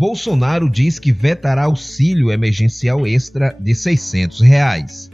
Bolsonaro diz que vetará auxílio emergencial extra de 600 reais.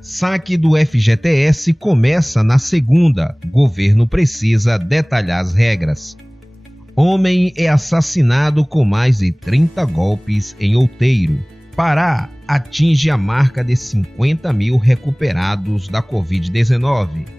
Saque do FGTS começa na segunda. Governo precisa detalhar as regras. Homem é assassinado com mais de 30 golpes em outeiro. Pará atinge a marca de 50 mil recuperados da Covid-19.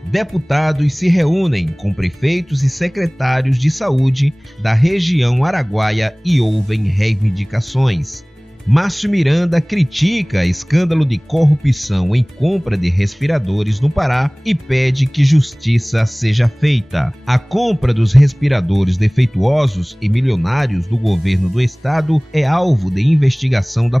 Deputados se reúnem com prefeitos e secretários de saúde da região araguaia e ouvem reivindicações. Márcio Miranda critica escândalo de corrupção em compra de respiradores no Pará e pede que justiça seja feita. A compra dos respiradores defeituosos e milionários do governo do estado é alvo de investigação da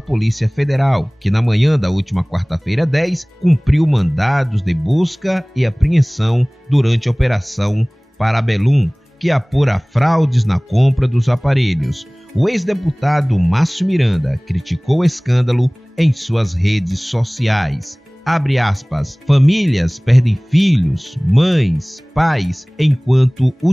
Polícia Federal, que na manhã da última quarta-feira 10 cumpriu mandados de busca e apreensão durante a operação Parabellum, que apura fraudes na compra dos aparelhos. O ex-deputado Márcio Miranda criticou o escândalo em suas redes sociais. Abre aspas, famílias perdem filhos, mães, pais, enquanto o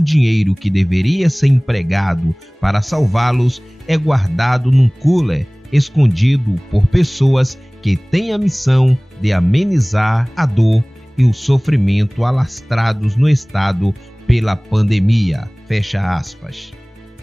dinheiro que deveria ser empregado para salvá-los é guardado num cooler escondido por pessoas que têm a missão de amenizar a dor e o sofrimento alastrados no estado pela pandemia. Fecha aspas.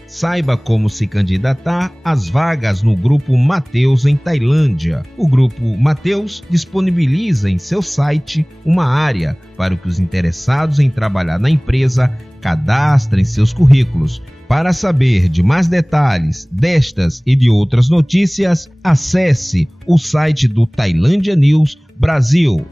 Saiba como se candidatar às vagas no Grupo Mateus em Tailândia. O Grupo Mateus disponibiliza em seu site uma área para que os interessados em trabalhar na empresa cadastrem seus currículos. Para saber de mais detalhes destas e de outras notícias, acesse o site do Tailândia News Brasil,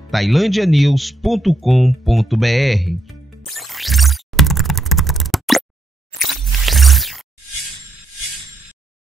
tailandianews.com.br.